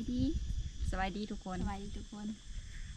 ายดีสวัสดีทุกคนสบายดีทุกคน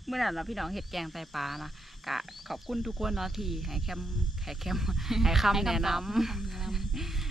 เมื่อนั้นเราพี่น้องเห็ดแกงไตปลานะกะขอบคุณทุกคนเนาะที่ให้แคมให้แคมให้คำแนะนำคำแนะน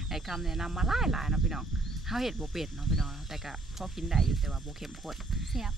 ให้คำแนะนำมาหลายหลายๆเนาะพี่น้องเฮาเห็ดโบเป็ดเนาะพี่น้องแต่กะพอกินได้อยู่แต่ว่าโบเข้มข้นำเสียบ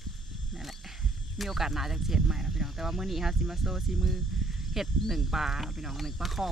นั่นแหละมีโอกาสหนาจากเจ็ดใหม่เนาะพี่น้องแต่ว่ามื้อนี้เฮาสิมาโซซีมือเห็ดหนึ่งปลาเนาะพี่น้องหนึ่งปลาคอ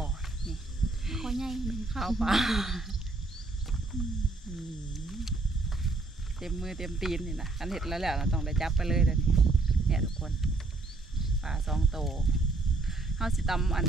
นี่คอใหญ่หนึ่งข้าวปลาเต็มมือเต็มตีนนี่นะกันเห็ดแล้วแหละเราต้องได้จับไปเลยเดี๋ยวนี้เนี่ยทุกคนปลาสองโตเฮาสิตำอัน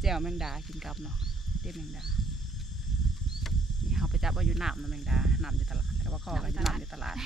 แจ่วแมงดากินกับเนาะเด็ดแมงดานี่เฮาไปจับว่าอยู่น้ำเนาะแมงดาน้ำอยู่ตลาดแต่ว่าคอก็อยู่น้ำอยู่ตลาด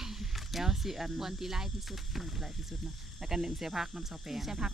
เดี๋ยวสิอันบวนตีไล่ที่สุดมันเป็นไรที่สุดเนาะแล้วกันหนึ่งเสียพักน้ำซอแปงใช่พัก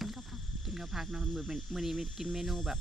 มันก็พักกินข้าวพักเนาะมือเป็นมือนี้มีกินเมนูแบบ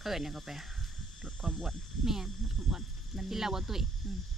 เขินเนี่ยงก็ไปลดความอ้วนแมนมันก็บวนมันกินแล้วบ่ตุย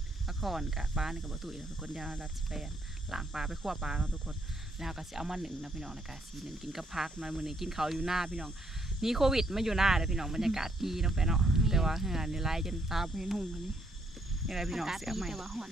ป ลาคอนกับปลาเนี่ยกับปลาตุ๋ยเนาะทุกคนอยารัดสเปนล้างปลาไปคั่วปลาเนาะทุกคน แล้วก็สิเอามาหนึ่งนะพี่น้องนะกะสีหนึ่งกินกับพักมามือนี้กินเขาวอยู่หน้าพี่น้องนี่โควิดมาอยู่หน้าเลยพี่น้องบรรยากาศดีเนาะไปเนาะแต่ว่าเฮือนนี่ไล่จนตาบ่เห็นหุ่งอันนี้ยังไงพี่น้องอากาศเสียดีใหม่แต่ว่าหอน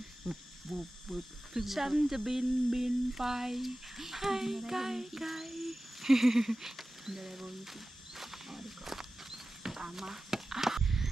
บูบบูบพึ่งฉันจะบินบินไป ให้ไกลไกลเดี๋ยวได้บ่มีสิเอาดีกว่าตามมาอะ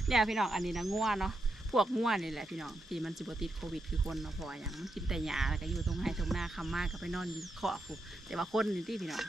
เนี่ยพี่น้องอันนี้นะง่วเนาะ พวกง่วนี่แหละพี่น้องที่มันจิบติดโควิดคือคนเนาะเพราะว่าอย่างมันกินแต่หญ้าแล้วก็อยู่ตรงไห้ตรงหน้าคำมากก็ไปนอนอยู่ขอบผูแต่ว่าคนนี่ที่พี่น้อง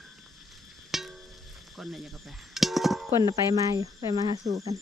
คนเนี่ยยังก็ไปคนไปมาอยู่ไปมาหาสู่กัน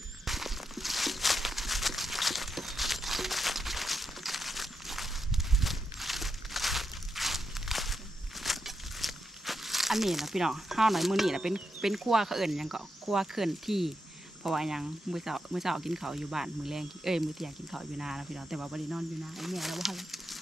อันนี้นะพี่น้องข้าวหน่อยมือนี่นะเป็นเป็นครัวเขาเอิ่นหยังก็ครัวเคลื่อนที่เพ ราะว่าหยังมือเสามือเสากินเขาวอยู่บ้านมือแรงเอ้ยมือเที่ยงกินเขาวอยู่นาแล้วพี่น้องแต่ว่าบรินอนอยู่นาไอ้แม่เราว่า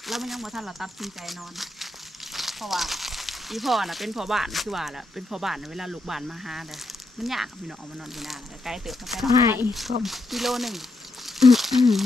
เราไม่ยังบ่ทันเราตัดสินใจนอน เพราะว่าอีพ่อน่ะเป็นพ่อบ้านคือว่าแหละเป็นพ่อบ้านน่ะเวลาลูกบ้านมาหาแต่มันยากอะพี่น้องเอามานอนอยู่นาแต่ไกลเติบเข้าไปเขาให้ก็กิโลหนึ่ง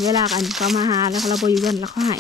เวลากันก็มาหาแล้วเราบ่อยู่กันแล้วเขาให้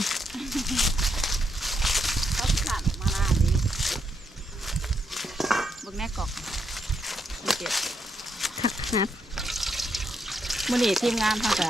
เขาขาดออกมาหน้าดิเบิ่งแน่กอกมันเก็บคักนัด มื่อนี้ทีมงานเขาจะ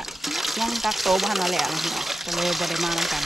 ยังกักโตวบ้านเราแหละพี่น้องก็เลยบ่ได้มาแล้วกัน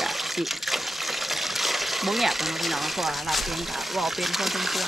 กะสิบ่เงียบกันเนาะพี่น้องเพราะว่าลาบเองกะว่าเป็นคนสมคว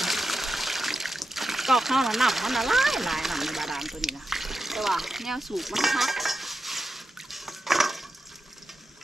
กอกข้าวน้ำมันละลายลายน้ำในบาดาลตัวนี้นะแต่ว่าแนวสูบมันพัก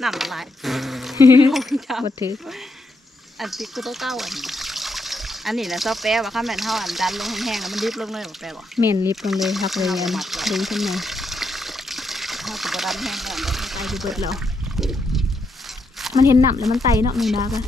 น้ำละลายลงจ้าบ่ถืออันติกูตัวเก้าอันนี้ อันนี้แหละซอฟแปร์ว่าข้าแม่นเท่าอันดันลงแห้งๆแล้วมันดิบลงเลยบ่แปรบ่แม่นลิฟต์ลงเลยครับเลยอันดึงขึ้นมาถ้าสิบ่ดันแห้งแล้วมันไปอยู่เบิดแล้วมันเห็นหนำแล้วมันไตเนาะแมงดาก็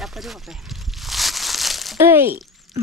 จับไปด้วยไปเอ้ย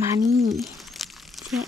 มานี่แสบ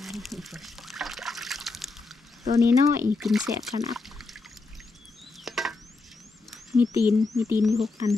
ตัวนี้น้อยกินแสบขนาดมีตีนมีตีนอยู่หกอัน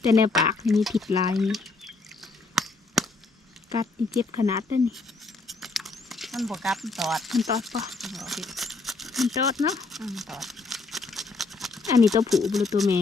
แต่ในปากนี่มีผิดลายนี่ กัดนี่เจ็บขนาดเด้อนี่มันบวกัดมันตอดมันตอดปะมันบ่ผิดมันตอดเนาะอืมตอด อันนี้ตัวผู้บหรือตัวแม่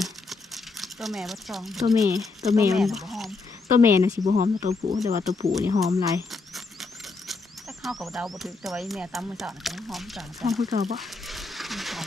ตัวแม่วัดจอง ตัวแม่ ตัวแม่มันน่ะบ่หอม ตัวแม่น่ะสิบ่หอมแต่ตัวผู้แต่ว่าตัวผู้นี่หอมหลายถ้าข้าวกับเดาบ่ถึกแต่ว่าอีแม่ตำมือสาวน่ะก็ยังหอมจังหอมคือเก่าปะหอม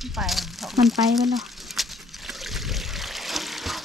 มันไปเถาะมันไปไปแล้ว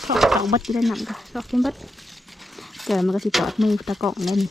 ถอดสองบัดจะได้หนังค่ะถอดเป็นบัด เกิดมันก็สิตอดมือตะกล่องเล่น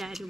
ยายดู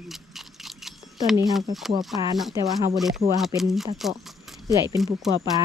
ตอนนี้เราก็ครัวปลาเนาะแต่ว่าเราบ่ได้ครัวเราเป็นตะกล่องเอื่อยเป็นผู้ครัวปลา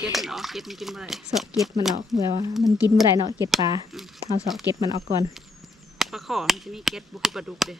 เก็ดมันออกเก็ดมันกินบ่ได้เสาะเก็ดมันออกแบบว่า มันกินไม่ได้เนาะเก็ดปลาเราเสาะเก็ดมันออกก่อนปลาขอมันจะมีเก็ดบ่คือปลาดุกเด้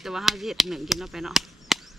แต่ว่าเฮาสิเฮ็ดหนึ่งกินเอาไปเนาะ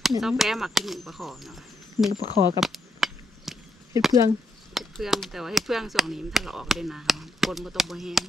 หนึ่งเจ้าแปะมักกินหนึ่งปลาขอเนาะหนึ่งปลาคอกับเป็นเพื่อง เฮ็ดเฟืองแต่ว่าเฮ็ดเฟืองช่วงนี้มันทะเลาะออกได้นะคนบ่ต้องบ่แห้ง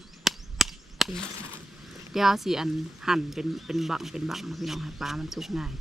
เดี๋ยวสิอันหั่นเป็นเป็นบังเป็นบังนะพี่น้องให้ปลามันสุกง่าย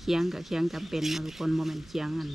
เคียงกับเคียงจำเป็นนะทุกคนโมเมนเคียงอัน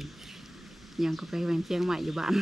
ยังก็ไปแวนเคียงใหม่อยู่บ้าน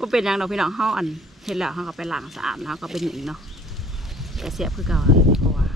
ก็เป็นย่างเราพี่น้องเฮาอันเห็นแล้วเฮาก็ไปล้างสะอาดแล้วก็เป็นหนึ่งเนาะแต่เสียบคือเก่าเพราะว่า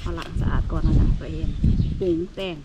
เฮาล้างสะอาดก่อนเราจะไปเองปรุงแต่ง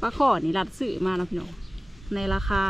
ปลาข้อนี่รัดซื้อมาเนาะพี่น้อง ในราคา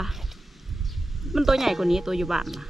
มันตัวใหญ่กว่านี้ตัวอยู่บ้านนะ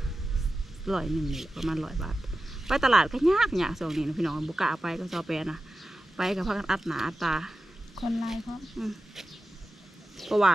ร้อยหนึ่งนี่แหละประมาณร้อยบาท ไปตลาดก็ยากยากส่วนนี้นะพี่น้องบุกล้าไปก็ซอแปรนะไปกับพักกันอัดหนาอัดตา คนลายเพราะเพราะว่า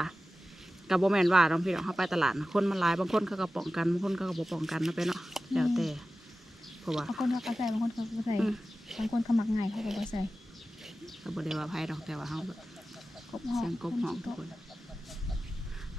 กับโบแมนว่าน้องพี่น้องเขาไปตลาดนะคนมันหลายบางคนเขาก็ป้องกันบางคนเขาก็บ่ป้องกันนะไปเนาะแล้วแต่เพราะว่าบางคนเขาก็ใส่บางคนเขาก็ใส่อืมบางคนเขามักง่ายเขาก็บ่ใส่ก็บ่ได้ว่าภัยดอกแต่ว่าเขาแบบกบห้องเสียงกบห้องทุกคน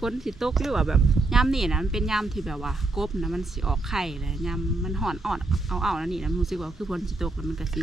ฝนสิตกหรือว่าแบบยามนี่นะมันเป็นยามที่แบบว่ากบนะมันสิออกไข่เลยยามมันห่อนอ่อนเอาเอาแล้วนี่นะมันรู้สึกว่าคือฝนสิตกแล้วมันก็สิ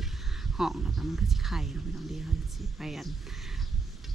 ห่องแล้วก็มันก็สิไข่เนาะพี่น้องเดียวเขาสิไปอัน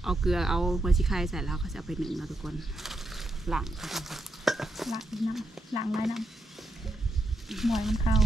เอาเกลือเอาหัวสิไข่ใส่แล้วเขาจะเอาไปหนึ่งเนาะทุกคนหลังเขาจะล้างน้ำล้างลายน้ำหมวยมันเข้า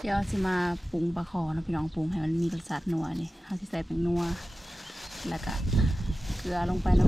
เดี๋ยวสิมาปรุงปลาคอเนาะพี่น้องปรุงให้มันมีรสชาตินัวนี่เขาสิใส่เป็นนัว แล้วก็เกลือลงไปนะ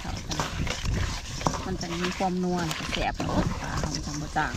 เข้ากันมันจะมีความนัวแล้วก็แสบนะปลาขามันจังบ่จาง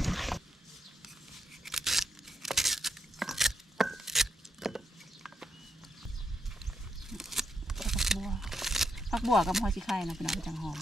ผักบัวกับหอยสิไข่นะพี่น้องจังหอม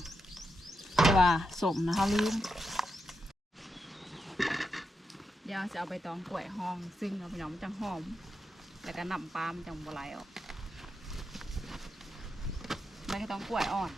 แต่ว่าสมนะเขาลืมเดี๋ยวจะเอาไปตองกล้วยห้อง ซึ่งเราพี่น้องจังหอม แล้วก็นำปลามันจังบไหลออก ใบกระตองกล้วยอ่อน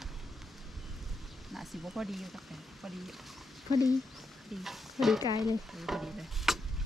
น่าสิบ่พอดีอยู่ตักแต่พอดีพอดีพอดีพอดีกายเลยเออพอดีเลย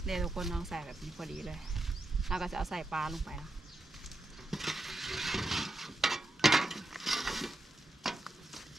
เดี๋ยวทุกคนลองใส่แบบนี้พอดีเลยเราก็จะเอาใส่ปลาลงไปนะ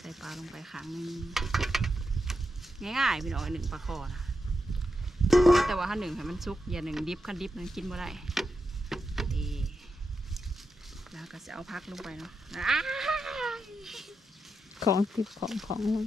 ใส่ปลาลงไปครั้งหนึงง่ายๆพี่น้องหนึ่งปลาคอนะแต่ว่าถ้าหนึ่งให้มันซุกอย่าหนึ่งดิบขั้นดิบนั้นกินบ่ได้ดีแล้วก็จะเอาพักลงไปเนาะอ้าย ของติดของของลง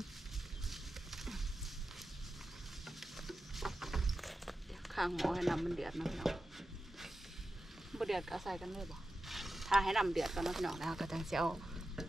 เดี๋ยวข้างหม้อให้น้ำมันเดือดนะพี่น้องบ่เดือดก็ใส่กันเลยบ่ถ้าให้น้ำเดือดก่อนนะพี่น้องแล้วก็จะเอา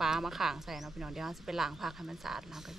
ปลามาข่างใส่เนาะพี่น้องเดี๋ยวเราจะไปล้างผักให้มันสะอาดแล้วก็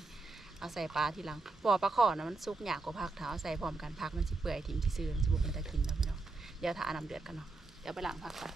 เอาใส่ปลาทีหลังเพราะว่าปลาขอนะมันซุกยากกว่าผักถ้าเอาใส่พร้อมกันผักมันสิเปื่อยทิ่มซื่อมันสิบ่เป็นตะกินเนาะพี่น้องเดี๋ยวถ้าเอาน้ำเดือดกันเนาะเดี๋ยวไปล้างผักกัน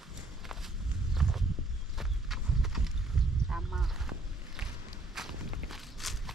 ตามมา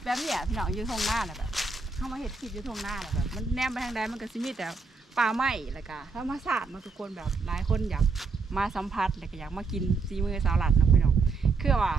แบบนี้อะพี่น้องอยู่ทงหน้าน่ะแบบเข้ามาเห็ดคลิปอยู่ทงหน้าน่ะแบบมันแนมไปทางใดมันก็สิมีแต่ป่าไม้แล้วก็ธรรมศาสตร์เนาทุกคนแบบหลายคนอยากมาสัมผัสแล้วก็อยากมากินซีมือสาวหลัดนะพี่น้องคือว่า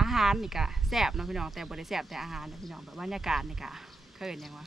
อาหารนี่ก็แซ่บนะพี่น้องแต่บริแซ่บแต่อาหารนะพี่น้องแบบบรรยากาศนี่ก็เคยเห็นยังวะ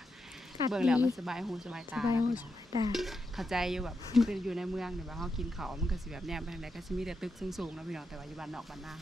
เบิ่งแล้วมันสบายหูสบายสตาบายเนาะหูพี่สน้องบายตาเข้าใจอยู่แบบคืออยู่ในเมืองเนี่ยแบบเขากินเขาวมันก็สิแบบแนมไปทางใดก็สิมีแต่ตึกสูงๆเนาะพี่น้องแต่ว่าอยู่บ้านนอกบ้านนา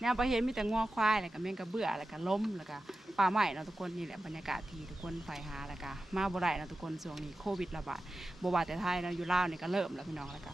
แนมไปเห็นมีแต่งัวควายแล้วก็แมงกระเบื้อแล้วก็ล้มแล้วก็ป่าไม้เนาะทุกคนนี่แหละบรรยากาศที่ทุกคนไปหาแล้วก็มาบ่ได้เนาะทุกคนช่วงนี้โควิดระบาดบ่ว่าแต่ไทยเนาะอยู่ลาวนี่ก็เริ่มแล้วพี่น้องแล้วก็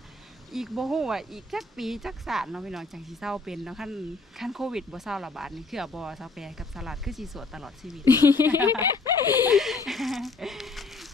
อีกบ่ฮู้ว่าอีกจักปีจักศาสตร์เนาะพี่น้องจังสิเศร้าเป็นเนาะคันคันโควิดบ่เศร้าระบาดนี่คือบ่เศร้าแปรกับสลัดคือสิโสดตลอดชีวิต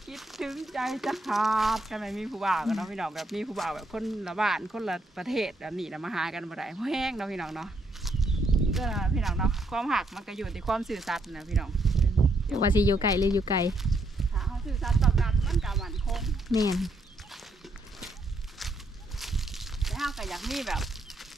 คิดถึงใจจะขาดกันไหมมีผู้บ่าวกันเนาะพี่น้องแบบมีผู้บ่าวแบบคนละบ้านคนละประเทศแบบนี้นะมาหากันบ่ได้เพราะแห้งเนาะพี่น้องเนาะก็ล่ะพี่น้องเนาะความหักมันก็อยู่ที่ความสื่อสัตย์นะพี่น้องแต่ว่าสิอยู่ไกลหรืออยู่ไกลถ้าเขาสื่อสัตย์ต่อกันมันก็มั่นคงแม่น แล้วเขาก็ อยากมีแบบ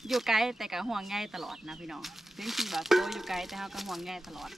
อยู่ไกลแต่ก็ห่วงใยตลอดนะพี่น้องถึงที่แบบโตอยู่ไกลแต่เขาก็ห่วงใยตลอด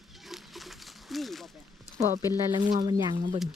นี่บ่เป็นว่าเป็นไรละงัวมันหยังมาเบิ่ง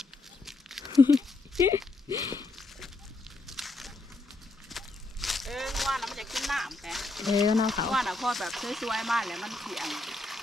เออว่าน้ำมันจะกินน้ำแต่เออเนาะเขาว่าน่ะพอแบบสวยๆมากเลยมันเสียง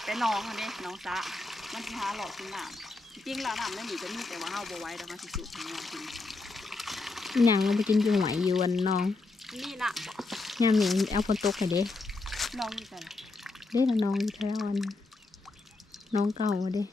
เป็นน้องอันนี้น้องซะมันสิหาหลอกกินน้ำจริงๆแล้วน้ำไม่มีจะมีแต่ว่าเฮาบ่ไหว้แต่ว่าสิสูบให้น้องกินหยังมันไปกินอยู่หวยอยู่วันน้อง นี่น่ะยามนี้เอาคนตกไปเด้น้องนี่กันเด้ละน้องอยู่แถววันน้องเก่าเด้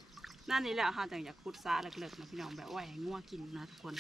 นั่นนี่แหละเฮาจังอยากขุดซาเลิกๆนะพี่น้องแบบไว้ให้งัวกินนะทุกคน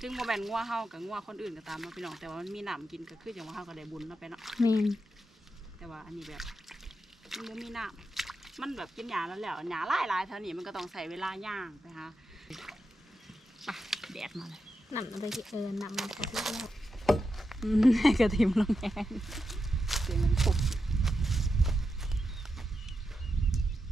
ถึงบ่แม่นงัวเฮากับงัวคนอื่นก็ตามเนาะพี่น้องแต่ว่ามันมีน้ำกินก็คือจังว่าเฮาก็ได้บุญเนาะไปเนาะแม่นแต่ว่าอันนี้แบบมันบ่มีน้ำมันแบบกินหญ้าแล้วแล้วหญ้าหลายๆเท่านี้มันก็ต้องใช้เวลาย่างไปฮะไปแดดมาเลยนำอะไรเออนำมันก็คือแล้วอืม กระทิมลงแงนเสียงมันปุบ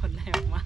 ผลได้ออกมา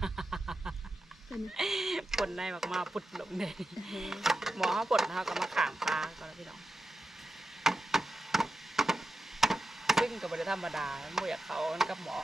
ผลได้ออกมาปุดลงเลยหมอเขาปลดนะคะก็มาข่างปลาก่อนนะพี่น้อง ซึ่งกับบริธรรมดามันบ่อยากเขากับหมอ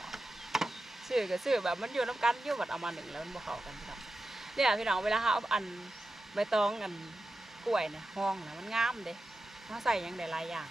ซื้อก็ซื้อแบบมันอยู่น้ำกันอยู่บัดเอามาหนึ่งแล้วมันบ่เขากันพี่น้องเนี่ยพี่น้องเวลาเขาเอาอันใบตองอันกล้วยเนี่ยห้องนะมันงามเด้ เขาใส่ยังได้หลายอย่าง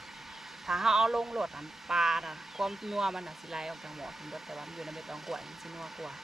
ถ้าเขาเอาลงโหลดอันปลาน่ะความนัวมันน่ะสิไหลออกจากหม้อถึงเบิดแต่ว่ามันอยู่ในใบตองกล้วยมันสินัวกว่า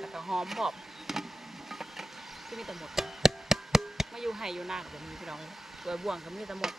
แล้วก็หอมพร้อมที่มีแต่หมดมาอยู่ไห้อยู่หน้าก็มีพี่น้องสวยบ่วงก็มีแต่หมด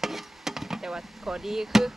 แต่ว่าข้อดีคือ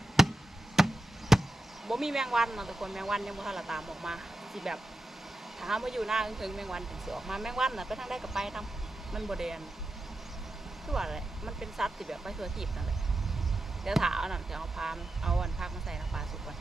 บ่มีแมงวันเนาะทุกคนแมงวันยังบ่ทันละตามออกมาสิแบบถ้าเรามาอยู่หน้าถึงแมงวันถึงสิออกมาแมงวันน่ะไปทางใดก็ไปนํมันบ่เดน คือว่าอะไรมันเป็นสัตว์ที่แบบไปทั่วทิพย์นั่นแหละเดี๋ยวถาเอาหน่อยจะเอาพามเอาอันพักมาใส่น้ำปลาสุกก่อน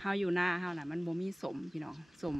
เฮาอยู่หน้าเฮาน่ะมันบ่มีสมพี่น้องสม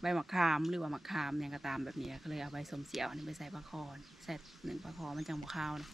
ใบมะขามหรือว่ามะขามเนี่ยงก็ตามแบบนี้ก็เลยเอาใบสมเสียวอันนี้ไปใส่ปลาคอใส่หนึ่งปลาคอมันจังบ่ข้าวนะ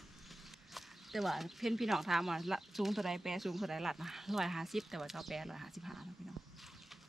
แต่ว่าเพื่อนพี่น้องถามว่าละสูงเท่าใดแปรสูงเท่าใดลัดนะร้อยห้าสิบแต่ว่าเจ้าแปรร้อยห้าสิบห้านะพี่น้อง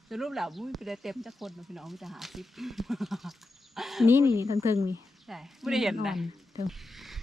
สรุปแล้วมุ้ยไปได้เต็มจักคนนะพี่น้องมีแต่ห้าสิบนี่นี่ทั้งเทิงนี่ ใช่ไม่ได้เห็นอ่เลอยเทิง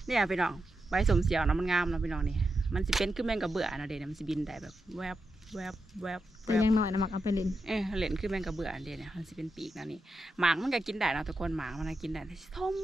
เนี่ยพี่น้องใบสมเสียวนะมันงามนะพี่น้องนี่มันสิเป็นขึ้นแมงกระเบื่อนะเดี๋ยวนี้มันสิบินได้แบบแวบแวบแวบแต่แวบยังน้อยนะมักเอาไปเล่นเออเหรียญขึ้นแมงกระเบื่ออันเดียวเนี่ยมันสิเป็นปีกนะนี่หมากมันก็กินได้นะทุกคนหมากมันก็กินได้ทม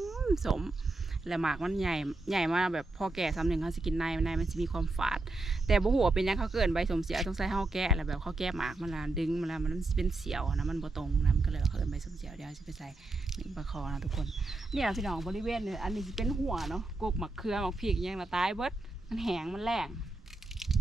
สม แล้วหมากมันใหญ่ใหญ่มากแบบพอแก่ซ้ำหนึ่งเขาสิกินในในมันสิมีความฝาด แต่บ่หัวาเป็นหยังเขาเกินใบสมเสียวต้องใส่เขาแก่แล้วแบบเขาแก้หมากมันละดึงมันละมันเป็นเสียวนะมันบ่ตรงนะมันก็เลยว่าเขาเอินใบสมเสียวเดี๋ยวจะไปใส่หนึ่งปลาคอนะทุกคนเนี่ยพี่น้องบริเวณเนี่ยอันนี้สิเป็นหัวเนาะกกหมักเครือหมักพริกอิหยังละตายเบิดมันแห้งมันแรง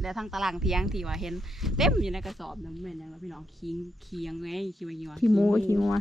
แล้วทางตารางเทียงที่ว่าเห็นเต็มอยู่ในกระสอบนั่นเป็นหยังละพี่น้องคิงเคียงไงคิวยังวะขี้หมูขี้งัว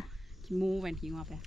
ขี้หมูเป็นขี้งัวไปอี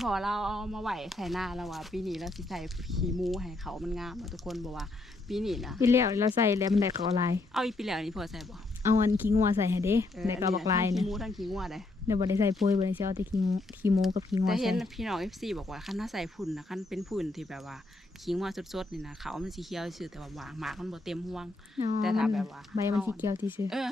พอเราเอามาไหวใส่หน้าแล้วว่า ปีนี้เราสิใส่ขี้หมูให้เขามันงามเนาะทุกคนบอกว่า ปีนี้นะพี่เลี้ยวเราใส่แล้วมันได้ขอลาย เอาอีปีแล้วนี่พอใส่บ่เอาอันขี้งัวใส่ให้เด้เออได้ก็บอกลายทั้งนะขี้หมูทั้งขี้งัวได้เดี๋ยวบ่ได้ใส่โพยบ่ได้สิเอาแต่ขี้งูขี้หมูกับขี้งัวแต่ใส่เห็นพี่น้องเอฟซีบอกว่าคันถ้าใส่พุ่นนะคันเป็นพุ่นที่แบบว่าขี้งัวสดๆนี่นะเขามันสีเขียวซื่อแต่ว่าหวางหมากมันบ่เต็มห่วงอ๋อแต่ถ้าแบบว่า ใบมันสีเขียวที่ซื้อเออ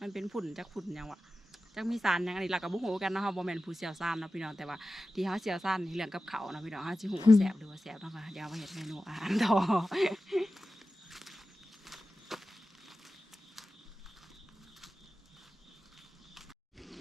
มันเป็นผุ่นจากผุ่นหยังวะ จากมีสารหยังอันนี้หลักกับบุหูกันเนาะค่ะบ่แม่นผู้เชี่ยวชาญเนาะพี่น้องแต่ว่าที่เขาเชี่ยวชาญในเรื่องกับเขาวเนาะพี่น้องเขาสิหูว่าแสบหรือว่าแสบเนาะค่ะเดี๋ยวเอามาเฮ็ดเมนูอาหารต่อ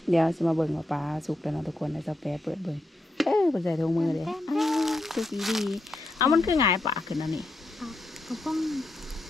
เดี๋ยวจะมาเบิ่งว่าปลาสุกแล้วเนาะทุกคนแล้วจะแปรเปิดเบิ่งเออเพิ่นใส่ถุงมือเลยอ้าวสุกอีดีเอามันคือหงายปากขึ้นแล้วนี่ก็ป้อง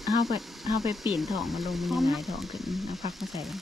เอาไปเอาไปปีนท้องมันลงมันยังไงท้องขึ้นเอาพักมาใส่ลง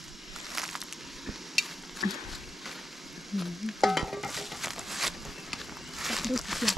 ดูสิเขียว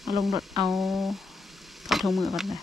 เอาลงรถเอาเอาถุงมือก่อนเลย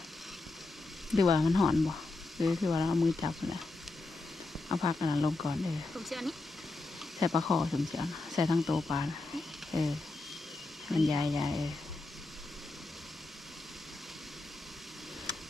ดูว่ามันหอนบ่หรือคือว่าเราเอามือจับมันแหละเอาพักอันนั้นลงก่อนเออผมเชื่อนี่ใส่ปลาคอสมเสียงใส่ทั้งตัวปลานะเออให้มันยายยายเออ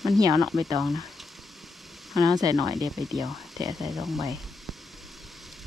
มันเหี่ยวเนาะใบตองนะเอาน้ำใส่หน่อยเดียวไปเดียวแถะใส่สองใบ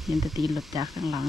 เย็นแตะตีนหลุดจากข้างหลัง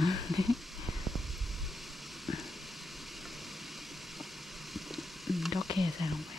อืมดอกแคใส่ลงไป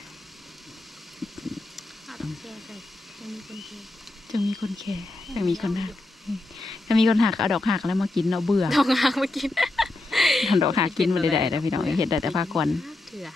ถ้าต้องแก้ใส่จะมีคนแก้จะมีคนแคร์จะมีคนหักจะมีคนหักเอาดอกหักแล้วมากินเราะเบื่อต้องหางมากินทำดอกหักกินมาได้ๆแล้วพี่น้องเห็ดได้แต่ผ้ากวนเถื่อ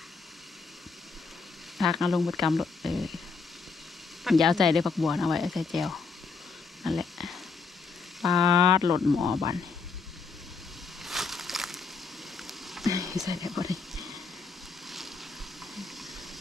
ผักเอาลงบดกำรถเอออยาวใส่ได้ผักบัวนะไว้เอาใส่แจวนั่นแหละ ปาดหลดหมอบันใส่ได้พอดี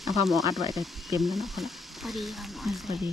เอาผ้าหมออัดไว้ก็เต็มแล้วเนาะพอละพอดีค่ะหมอพอดี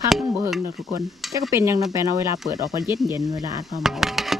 พักมันบ่เฮิงเนาะทุกคนแต่ก็เป็นอยังนั้นไปเนาะเวลาเปิดออกก็เย็นเย็นๆเวลาอัดผ้าหมอ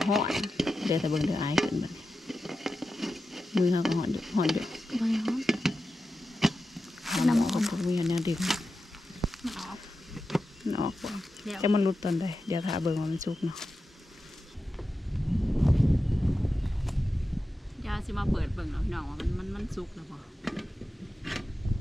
หอนเดี๋ยวแต่เบิ่งเดี๋ยวอายขึ้นบัดนี้มือเขาก็หอนอยู่หอนอยู่บางห้องน้ำออกพวกมีอันนี้ดึงมันออกมันออกบ่เดี๋ยวจะมันรุดตอนใดเดี๋ยวถ้าเบิ่งว่ามันสุกเนาะยาสิมาเปิดเบิ่งเนาะพี่น้องว่ามันมันมันสุกแล้วบ่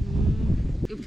อืมอึ๊บ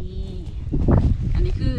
นี่อันนี้คือ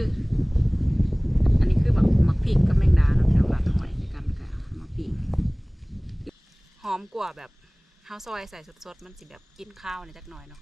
อันนี้คือแบบมักพริกกับแมงดาแล้วพี่น้องหลัดหอยด้วยกันกับมักพริกหอมก วแบบข้าวซอยใส่สดๆ มันสิแบบกินข้าวเนี่จักหน่อยเนาะ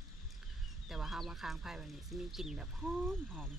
แต่ว่าข้าวมาค้างไผ่แบบนี้สิมีกลิ่นแบบหอมหอม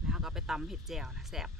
แล้วก็ไปตำเห็ดแจ่วนะแซ่บ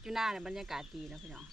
อยู่หน้าเนี่ยบรรยากาศดีนะพี่น้อง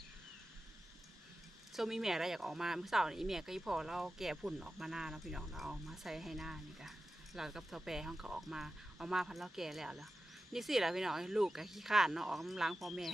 โซมีเมียได้อยากออกมาเมื่อเสาร์นี้อีเมียก็อีพอเราแก่พุ่นออกมาหน้าเนาะพี่น้องเราเอามาใส่ให้หน้านี่ก็เรากับเสาแปรห้องก็ออกมาออกมาพันเราแก่แล้วแล้ว นี่สิแหละพี่น้องลูกกับขี้ข้านเนาะออกกำลังพ่อแม่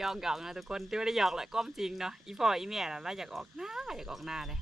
ยอกหยอกนะทุกคนที่ไม่ได้หยอกแหละก้มจริงเนาะอีพ่ออีแม่ล่ะเราอยากออกหน้าอยากออกหน้าเลย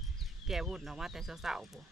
แกพูดออกมาแต่เศร้าๆพว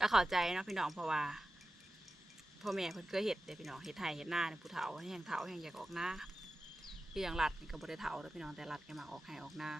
ก็เข้าใจเนาะพี่น้องเพราะว่าพ่อแม่เพิ่นเคยเห็ดเด้พี่น้องเห็ดไทยเห็ดหน้าเนี่ยผู้เฒ่าแห่งเฒ่าแห่งอยากออกหน้าคืออย่างรัดก็บ่ได้เฒ่าแล้วพี่น้องแต่รัดแกมาออกให้ออกหน้า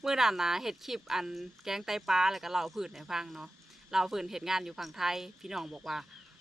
เมื่อนั้นนะเห็ดคลิปอันแกงไตปลาแล้วก็เล่าพื้นให้ฟังเนาะเราพื้นเห็ดงานอยู่ฝั่งไทย พี่น้องบอกว่า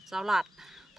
เสาลัด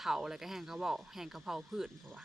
เฒ่าแล้วก็แห้งเขาบอกแห้งกะเพราพื้นเพราะว่า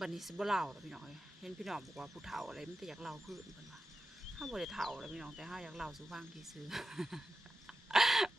บันนี้สิบเล่าแล้วพี่น้องเห็นพี่น้องบอกว่าผู้เฒ่าอะไรมันจะอยากเล่าพื้นเพิ่นว่าห้าบ่ได้เฒ่าแล้วพี่น้องแต่ห้าอยากเล่าสู่ฟังที่ซื้อ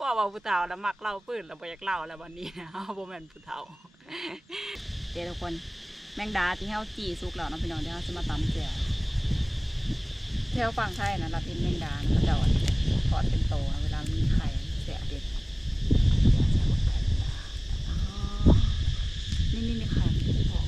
ว่าว่าผู้เฒ่าแล้วมักเล่าพื้นแล้วบ่อยากเล่าแล้ววันนี้นะเฮาบ่แม่นผู้เฒ่าเดี๋ยวทุกคนแมงดาที่เฮาจีสุกแล้วนะพี่น้องเดี๋ยวเฮาสิมาตำแจ่วแถวฝั่งไทยนะรับเป็นแมงดานะเขาจ้าอะทอดเป็นโตนะเวลามีไข่แสบเด็ดอ๋อ นี่นี่นี่ไข่มันจะพอ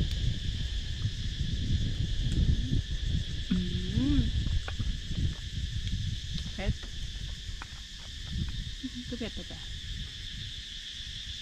อืมเผ็ดก็เผ็ดแต่แต่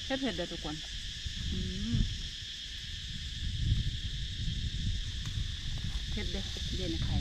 เผ็ดเผ็ดเด้อทุกคนเผ็ดเด้อเย็นไข่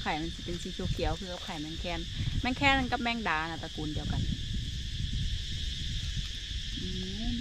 ไข่มันสิเป็นสีเขียวๆคือกับไข่แมงแคนแมงแคนกับแมงดานะตระกูลเดียวกันอืม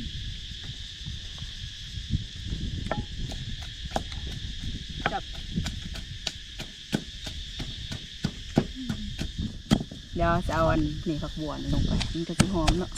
จับ เดี๋ยวจะเอาอันนี่ผักบัวนี่ลงไป มันก็สิหอมเนาะ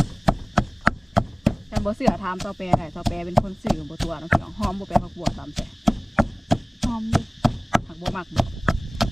แต่บ่เสือถามเตาแปรได้เตาแปรเป็นคนสื่อบ่ตัวเนาะพี่น้องหอมบ่แปรผักบัวตามแต่หอมอยู่ผักบัวมักบ่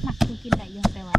หมักคือกินได้อยังแต่ว่า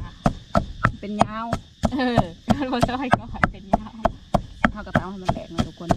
เป็นยาว เออการบ่ซอยก็หันเป็นยาวเฮาก็ตามให้มันแตกนะทุกคน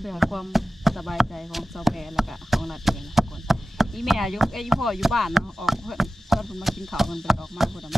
เพื่อความสบายใจของเตาแปรแล้วก็ของรัดเองนะทุกคนอีแม่อยู่เอ้ยอีพ่ออยู่บ้านเนาะออกเพิ่นเพิ่นเพิ่นมากินข้าวเพิ่นเพิ่นออกมาเพิ่น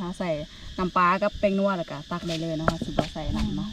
ถ้าใส่น้ำปลากับแป้งนัวแล้วก็ตักได้เลยเนาะสิบ่ใส่น้ำเนาะ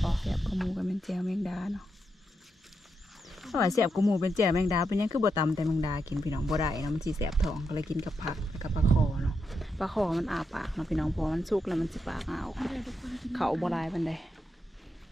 พอเสียบกระมูกันเป็นแจวแมงดาเนาะสมัยเสียบกระมูเป็นแจวแมงดาเป็นยังคือบ่ตำแต่แมงดากินพี่น้องบ่ได้เนาะมันสิแสบท้องก็เลยกินกับผักแล้วกับปลาคอเนาะปลาคอมันอาปากเนาะพี่น้องพอมันสุกแล้วมันสิปากอาเขาบ่หลายปานใด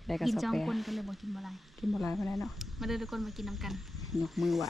ได้กับกินจองคนกันเลยบ่กินบ่ไรกินบ่หลายปานใดเนาะมาเด้อทุกคนมากินน้ำกันยกมือไหว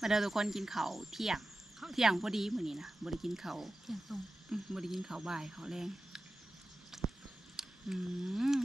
มาเด้อทุกคนกินเขาเที่ยง เที่ยงพอดีมื้อนี้นะบ่ได้กินข้าวเที่ยงตรงอืมบ่ได้กินข้าวบ่ายข้าวแรงอืม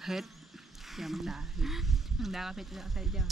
เผ็ดเดี๋ยวมันด่าเผ็ดน้ำดาวเผ็ดจะใส่เดียว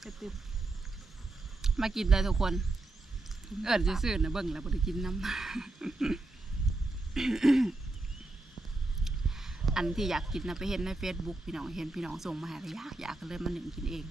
เผ็ดตึบมากินเลยทุกคน เอิญซื่อๆนะเบิ่งแล้วบ่ได้กินน้ำ อันที่อยากกินนะไปเห็นใน Facebook พี่น้องเห็นพี่น้องส่งมาให้แล้วอยากอยากก็เลยมาหนึ่งกินเอง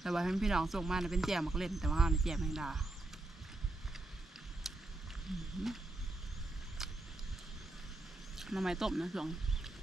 แต่ว่าเห็นพี่น้องส่งมานะเป็นแจ่วมักเล่นแต่ว่าเอาในะแจ่วแมงดาอื้อหือหน้ำไม้ต้มนะสวง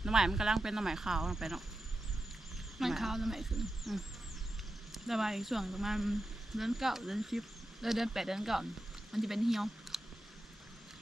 หน้ำไม้มันกำลังเป็นหน้ำไม้ขาวนะไปเนาะมันข้าวสมัยขึ้นอืมแต่ว่าอีกส่วนประมาณเดือนเก้าเดือนสิบเดือนเดือนแปดเดือนเก้ามันจะเป็นเหี่ยว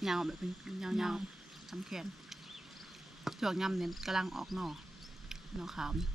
ยาวแบบเป็นยาวๆทำแขนช่วงยำเนี่ยกำลังออกหน่อหน่อขาวนี่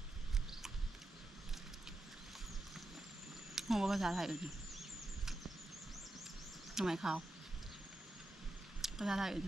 หัวาภาษาไทยอื่นทำไมเขาภาษาไทยอื่น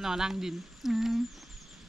หน่อล่างดิน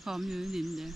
พร้อมอยู่ในดินเด้อ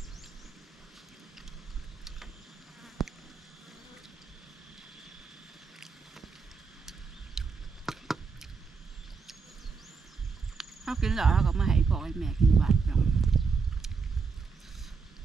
เขากินแล้วเขาก็มาให้พ่อให้แม่กินอยู่บ้านเนาะ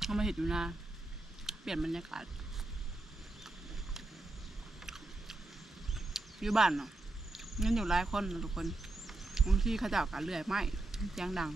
เขามาเห็ดอยู่นา เปลี่ยนบรรยากาศอยู่บ้านเนาะงั้นอยู่หลายคนนะทุกคนบางที่เขาเจ้ากันเรื่อยไม่เสียงดัง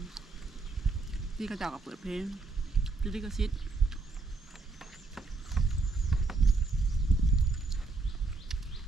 ที่เขาเจ้าก็เปิดเพลงดูดิกซิด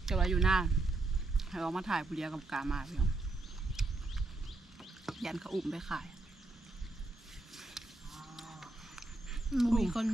จะว่าอยู่หน้าให้ออกมาถ่ายผู้เดียกับกามาพี่น้องยันเขาอุ่มไปขาย มีคน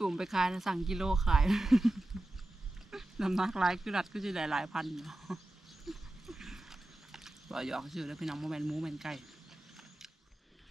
อุ่มไปขายแล้วสั่งกิโลขาย น้ำหนักหลายคือรัดก็จะได้หลายพันอยู่ว่ายอกชื่อแล้วพี่น้องโมเมนหมูแมนไก่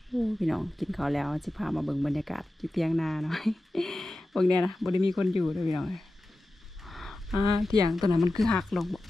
อ้พี่น้องกินข้าวแล้วสิพามาเบิ่งบรรยากาศอยู่เตียงนาหน่อยเบิ่งเนี่ยนะบ่ได้มีคนอยู่เด้อพี่น้องอ่าเตียงตัวนั้นมันคือหักลงบ่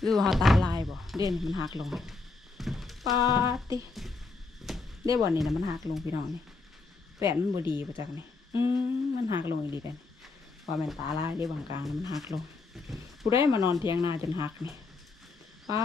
หรือว่าตาลายบ่เด่นมันหักลงปาติได้บ่นี่นะมันหักลงพี่น้องนี่แปดมันบ่ดีประจักนี่ อืมมันหักลงอีกดีเป็นว่าแม่นตาลายได้บางกลางมันหักลง ผู้ได้มานอนเตียงนาจนหักนี่ปา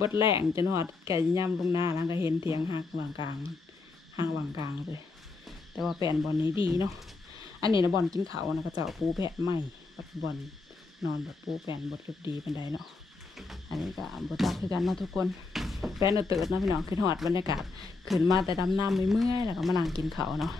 บดแรงจนหอดแก่ย่ำลงหน้าแล้วก็เห็นเทียงหักวางกลางห่างวางกลางเลย แต่ว่าแปนบอลนี้ดีเนาะอันนี้นะบอลกินเขานะก็จะเอาปูแผ่นใหม่ปัดบอลนอนแบบปูแผ่นบดเรียบดีบันไดเนาะอันนี้ก็บดจักคือกันเนาะทุกคนแปนเติร์ดนะพี่น้องขึ้นหอดบรรยากาศขึ้นมาแต่ดำน้ำไม่เมื่อยแล้วก็มานั่งกินเขาเนาะ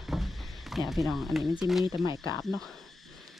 เนี่ยพี่น้อง อันนี้มันจะมีแต่ใหม่กราบเนาะ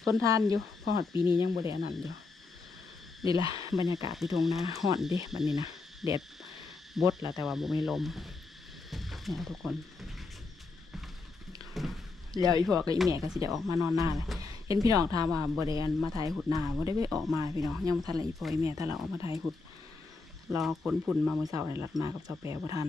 ทนทานอยู่พอหอดปีนี้ยังบริอันนั้นอยู่นี่ละบรรยากาศที่ทงนาห่อนดิบันนี้นะแดดบดแล้วแต่ว่าบ่มีลมเนี่ยทุกคนแล้วอีพ่อกับอีแม่ก็สิได้ออกมานอนหน้าเลยเห็นพี่น้องถามว่าบ่ได้อันมาถ่ายหุดนาบ่ได้ไปออกมาพี่น้องยังบ่ทันเลยอีพออีแม่ถ้าเราออกมาถ่ายหุดรอขนผุ่นมาเมื่อเช้าเนี่ยรัดมากับเจ้าแปรบ่ทัน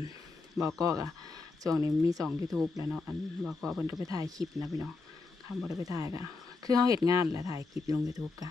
บอกก็กะ ช่วงนี้มีสองยูทูบแล้วเนาะอันบอกก็เพิ่นก็ไปถ่ายคลิปนะพี่น้องคำบ่ได้ไปถ่ายกะคือเฮาเฮ็ดงานแหละถ่ายคลิปอยู่ลง YouTube กะ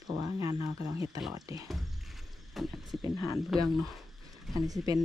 เพราะว่างานเฮาก็ต้องเฮ็ดตลอดเด้อันนี้สิเป็นหานเพื่องเนาะอันนี้สิเป็น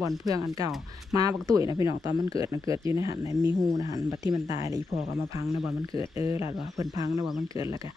บ่อนเพื่องอันเก่ามาบักตุ๋ยนะพี่น้องตอนมันเกิดนะเกิดอยู่ในหันในมีหูนะหันบัดที่มันตายเลยอีพอก็มาพังนะบ่อนมันเกิดเออหลานว่าเพิ่นพังนะบ่อนมันเกิดแล้วก็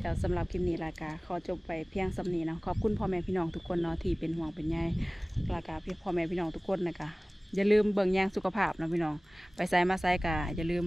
แล้วสำหรับคลิปนี้รากาขอจบไปเพียงสำนีนะขอบคุณพ่อแม่พี่น้องทุกคนเนาะที่เป็นห่วงเป็นใยรากาพี่พ่อแม่พี่น้องทุกคนนะคะ อย่าลืมเบิ่งแยงสุขภาพนะพี่น้อง ไปไซมาไซกะอย่าลืม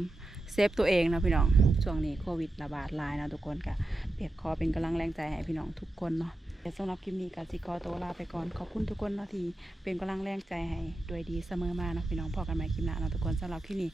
เซฟตัวเองนะพี่น้อง ช่วงนี้โควิดระบาดลายนะทุกคนกะเปียกคอเป็นกำลังแรงใจให้พี่น้องทุกคนเนาะเดี๋ยวสำหรับคลิปนี้กสิกรตัวลาไปก่อน ขอบคุณทุกคนนาะที่เป็นกำลังแรงใจให้ด้วยดีเสมอมาเนาะพี่น้องพอกันใหม่คลิปหน้านะทุกคนสำหรับคลิปนี้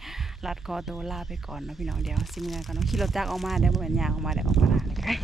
ลัดคอตัวลาไปก่อนนะพี่น้องเดี๋ยวสิเมื่อกันเนาะขี่รถจักรออกมาได้บ่เป็นยางออกมาได้ออกมาหนาเลยค่ะ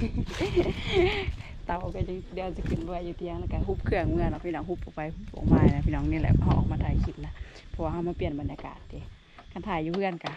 เตาก็จะเดี๋ยวจะกินด้วยอยู่เตียงแล้วก็ฮุบเครื่องเมื่อเนาะพี่น้องฮุบออกไปฮุบออกมานะพี่น้องนี่แหละเขาออกมาถ่ายคลิปนะเพราะว่าเขามาเปลี่ยนบรรยากาศดิการถ่ายอยู่เพื่อนกัน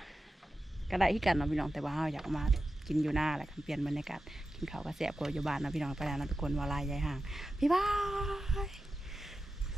ก็ได้ที่กันเนาะพี่น้องแต่ว่าเขาอยากมากินอยู่หน้าแหละกันเปลี่ยนบรรยากาศกินข้าวก็แซ่บกว่าอยู่บ้านเนาะพี่น้องไปแล้วนะทุกคนวาลายยายห่างบ๊ายบาย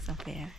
สวัสดี